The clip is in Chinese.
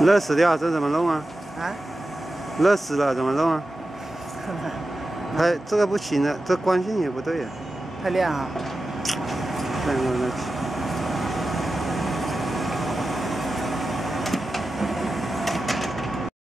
热死掉，这怎么弄啊？啊？热死了，怎么弄啊？哎，这个不行了，这光线也不对啊。太亮啊！亮那。